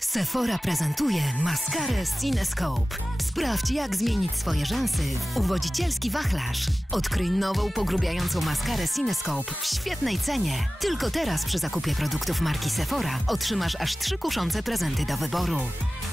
Sephora prezentuje maskarę Cinescope. Sprawdź, jak zmienić swoje rzęsy w uwodzicielski wachlarz. Odkryj nową, pogrubiającą maskarę Cinescope w świetnej cenie. Tylko teraz przy zakupie produktów marki Sephora otrzymasz aż trzy kuszące prezenty do wyboru.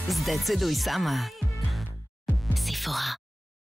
Zdecyduj sama. Sephora.